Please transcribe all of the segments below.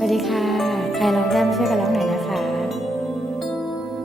วัสดีค่ะ ใครร้องได้มาช่วยกันร้องหน่อยนะคะ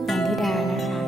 นันทิดานะคะ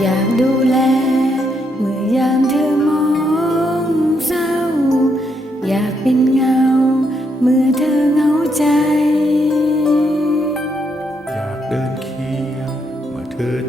อยากดูแล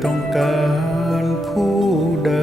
ต้องการผู้ใด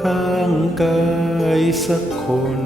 ข้างกายสักคน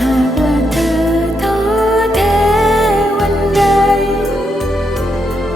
หากว่าเธอท้อแท้วันใด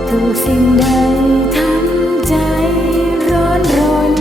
ถูกสิ่งใดทำใจร้อนรน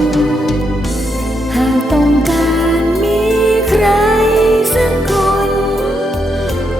หากต้องการมีใครสักคน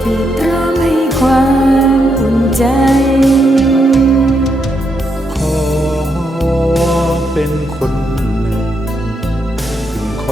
ที่พร้อมให้ความอุ่นใจ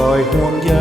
อยห่วงใย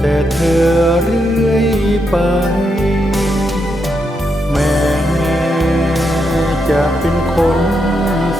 แต่เธอเรื่อยไป แม้จะเป็นคน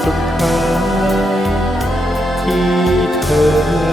สุดท้ายที่เธอ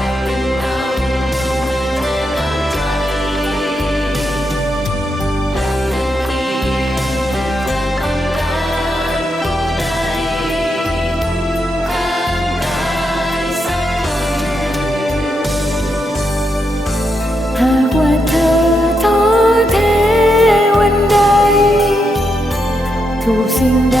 ถูกสิ่งใด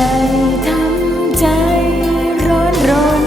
ทำใจร้อนรน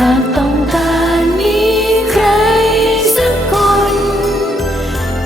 หากต้องการมีใครสักคน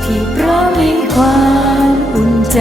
ที่พร้อมให้ความอุ่นใจ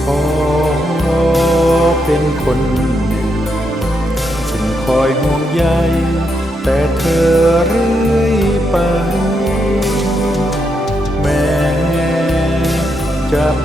ขอเป็นคนหนึ่งซึ่งคอยห่วงใยแต่เธอเรื่อยไป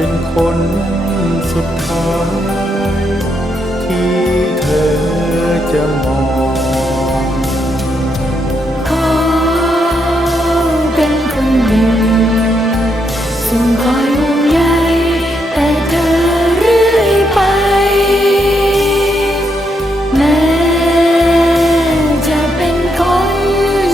เป็นคนสุดท้าย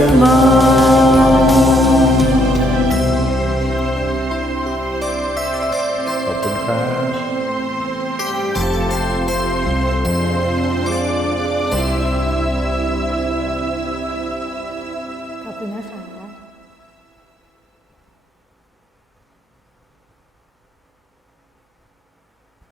จะ